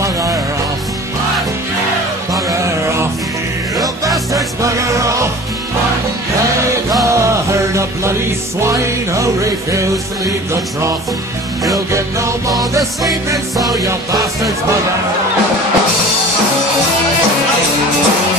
bugger off. Bugger off. You bastards, bugger off. Take a herd of bloody swine who refuse to leave the trough. You'll get no more this evening, so you bastards, bugger off.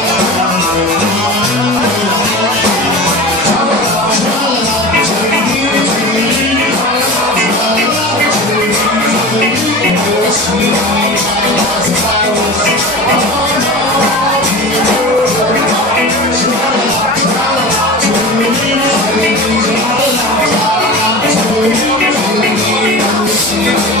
Yes,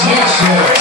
yes,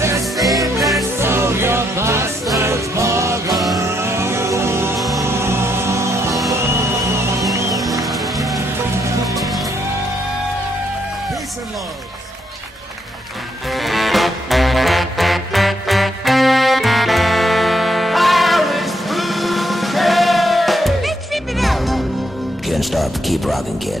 Can't stop, keep rocking, kid.